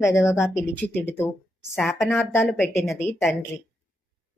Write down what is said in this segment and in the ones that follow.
వెదవగా పిలిచి తిడుతూ శాపనార్థాలు పెట్టినది తండ్రి.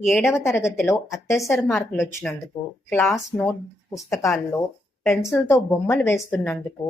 ఏడవ తరగతిలో అత్యవసర మార్కులు వచ్చినందుకు క్లాస్ నోట్ పుస్తకాల్లో పెన్సిల్తో బొమ్మలు వేస్తున్నందుకు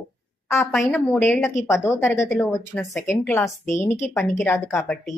ఆ పైన మూడేళ్ళకి పదో తరగతిలో వచ్చిన సెకండ్ క్లాస్ దేనికి పనికిరాదు కాబట్టి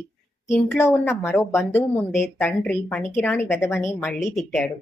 ఇంట్లో ఉన్న మరో బంధువు ముందే తండ్రి పనికిరాని వెదవని మళ్ళీ తిట్టాడు.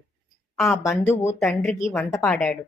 ఆ బంధువు తండ్రికి వంత పాడాడు.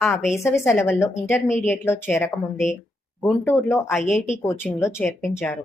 ఆ వేసవి సెలవుల్లో ఇంటర్మీడియట్లో చేరకముందే గుంటూరులో ఐఐటి కోచింగ్లో చేర్పించారు.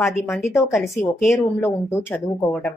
పది మందితో కలిసి ఒకే రూమ్లో ఉంటూ చదువుకోవడం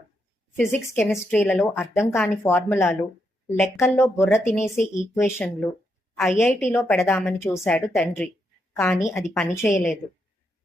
ఫిజిక్స్ కెమిస్ట్రీలలో అర్థం కాని ఫార్ములాలు లెక్కల్లో బుర్ర తినేసే ఈక్వేషన్లు ఐఐటిలో పెడదామని చూశాడు తండ్రి. కానీ అది పని చేయలేదు.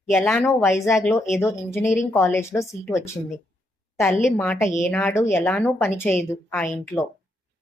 ఎలానో వైజాగ్లో ఏదో ఇంజనీరింగ్ కాలేజ్లో సీటు వచ్చింది. తల్లి మాట ఏనాడు ఎలానూ పనిచేయదు ఆ ఇంట్లో.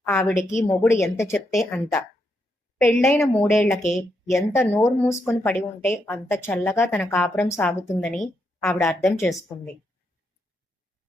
ఆవిడకి మొగుడు ఎంత చెప్తే అంత. పెళ్ళైన మూడేళ్ళకే ఎంత నోరు మూసుకొని పడి ఉంటే అంత చల్లగా తన కాపురం సాగుతుందని ఆవిడ అర్థం చేసుకుంది.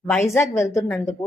వైజాగ్ వెళ్తున్నందుకు